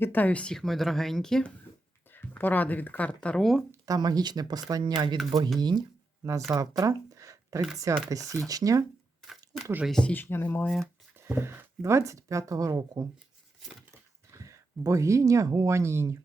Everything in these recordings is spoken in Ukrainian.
Вітаю всіх, мої дорогенькі. Поради від карт Таро та магічне послання від богінь на завтра, 30 січня. Тут уже і січня немає. 25-го року. Богиня Гуанінь.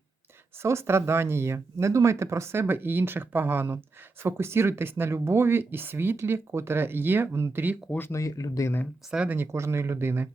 Сострадання. Не думайте про себе і інших погано. Сфокусуйтесь на любові і світлі, котре є внутрі кожної людини, всередині кожної людини.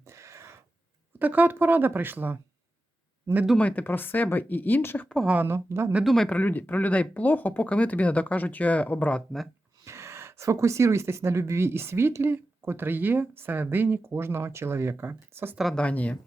Така от порада прийшла. Не думайте про себе і інших погано. Да? Не думай про, люд... про людей плохо, поки вони тобі не докажуть е, обратне. Сфокусуйтесь на любві і світлі, котре є всередині кожного чоловіка. Сострадання.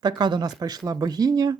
Така до нас прийшла богиня.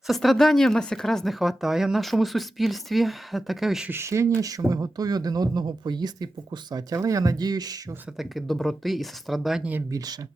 Сострадання в нас якраз не вистачає в нашому суспільстві. Таке ощущення, що ми готові один одного поїсти і покусати. Але я надіюсь, що все-таки доброти і сострадання більше.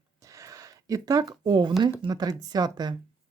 І так, овни на 30,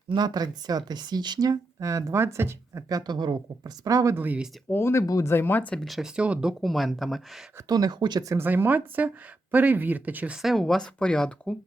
на 30 січня 2025 року. Справедливість. Овни будуть займатися більше всього документами. Хто не хоче цим займатися, перевірте, чи все у вас в порядку.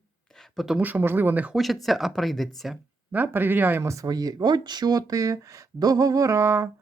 Тому що, можливо, не хочеться, а прийдеться. Да? Перевіряємо свої отчоти, договора,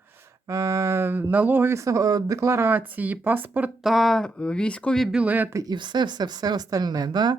е, налогові декларації, паспорта, військові білети і все-все-все остальне. Да?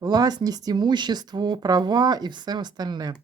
Власність, імущество, права і все остальне.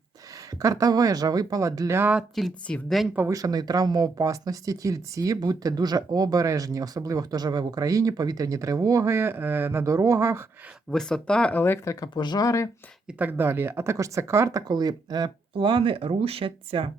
Карта вежа випала для тільців. День повишеної травмоопасності. Тільці, будьте дуже обережні, особливо хто живе в Україні, повітряні тривоги е, на дорогах, висота, електрика, пожари і так далі. А також це карта, коли е, плани рушаться.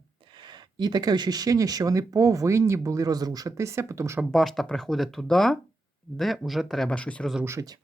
І таке ощущення, що вони повинні були розрушитися, тому що башта приходить туди, де вже треба щось розрушити.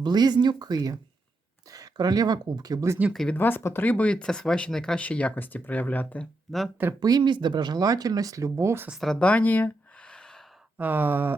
Близнюки. Королева кубків, близнюки, від вас потребується ваші найкращі якості проявляти. Да? Терпимість, доброжелательність, любов, сострадання,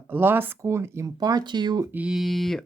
ласку, емпатію і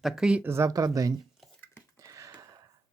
такий завтра день.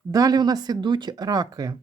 Далі у нас ідуть раки.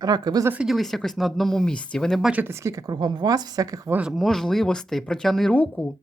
Раки, ви засиділись якось на одному місці. Ви не бачите, скільки кругом вас всяких можливостей. Протягни руку,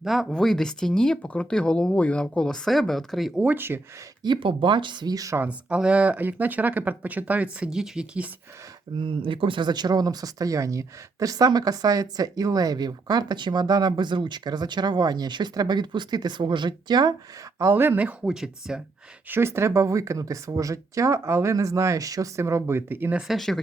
да, вийди з тіні, покрути головою навколо себе, відкрий очі і побач свій шанс. Але як наче раки предпочитають сидіти в, якійсь, в якомусь розочарованому состоянні. Те ж саме касається і левів. Карта чемодана без ручки, розочарування. Щось треба відпустити свого життя, але не хочеться. Щось треба викинути свого життя, але не знаєш, що з цим робити. І несеш його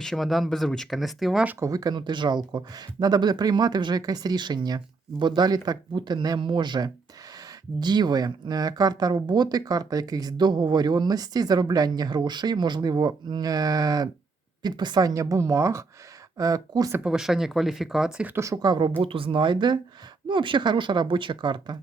чемодан без ручки. Нести важко, викинути жалко. Треба буде приймати вже якесь рішення, бо далі так бути не може. Діви, е, карта роботи, карта якихось договоренностей, заробляння грошей, можливо, е, підписання бумаг, е, курси повишення кваліфікацій. Хто шукав роботу, знайде. Ну, взагалі, хороша робоча карта.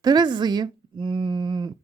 Терези.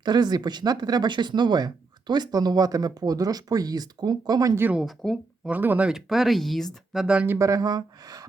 Терези, починати треба щось нове. Хтось плануватиме подорож, поїздку, командіровку, можливо, навіть переїзд на дальні берега.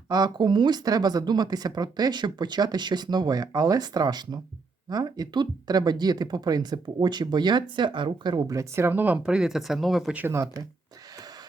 А комусь треба задуматися про те, щоб почати щось нове, але страшно. Да? І тут треба діяти по принципу: очі бояться, а руки роблять. Все одно вам прийдеться це нове починати.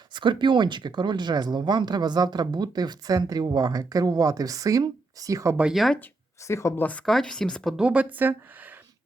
Скорпіончики, король жезло, вам треба завтра бути в центрі уваги, керувати всім, всіх обаять, всіх обласкать, всім сподобаться,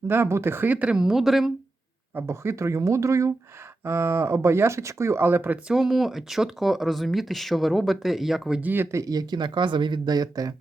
да, бути хитрим, мудрим або хитрою, мудрою, е, обаяшечкою, але при цьому чітко розуміти, що ви робите, як ви дієте і які накази ви віддаєте.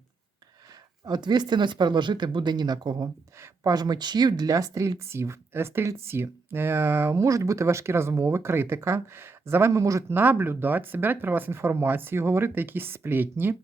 Ответственность переложити буде ні на кого. Паж мечів для стрільців. Е, Стрільці. Е, можуть бути важкі розмови, критика. За вами можуть наблюдати, збирати про вас інформацію, говорити якісь сплетні.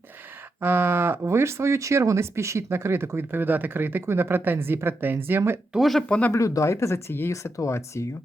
Ви ж, в свою чергу, не спішіть на критику відповідати критикою, на претензії претензіями. Теж понаблюдайте за цією ситуацією.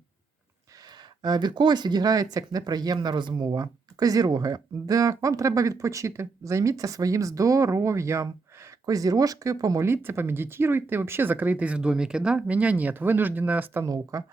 Від когось відіграється як неприємна розмова. Козіроги, да, вам треба відпочити. Займіться своїм здоров'ям. Козірожки, помоліться, помедитуйте, взагалі закрийтесь в доміки. Да? Мене нет, винуждена остановка.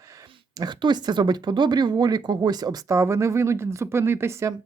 Хтось це зробить по добрій волі, когось обставини винудять зупинитися.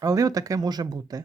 Але отаке може бути.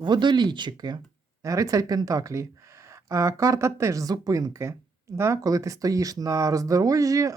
Водолійчики, рицарь Пентаклі. Карта теж зупинки. Да? Коли ти стоїш на роздорожжі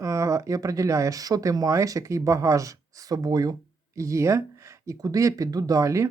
і определяєш, що ти маєш, який багаж з собою є, і куди я піду далі.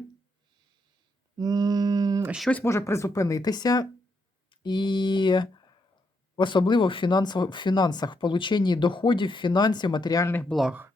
Щось може призупинитися, і особливо в фінансах, в полученні доходів, фінансів, матеріальних благ.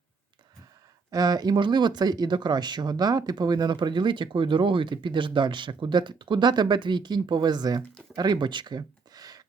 Е, і, можливо, це і до кращого. Да? Ти повинен оприділити, якою дорогою ти підеш далі, куди, куди тебе твій кінь повезе. Рибочки.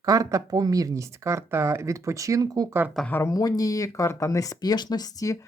Карта помірність, карта відпочинку, карта гармонії, карта неспішності.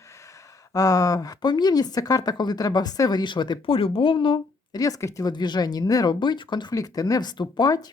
Помірність це карта, коли треба все вирішувати полюбовно, різких тілодвіжень не робити, в конфлікти не вступати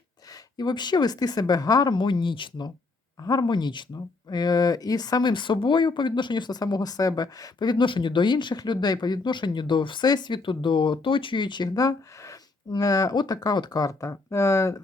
і взагалі вести себе гармонічно. Гармонічно. Е, і з самим собою по відношенню до самого себе, по відношенню до інших людей, по відношенню до Всесвіту, до оточуючих. Да? Е, от от карта. Е,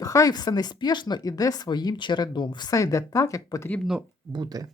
Хай все неспішно іде своїм чередом. Все йде так, як потрібно бути.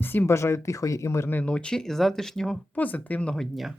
Всім бажаю тихої і мирної ночі і завтрашнього позитивного дня.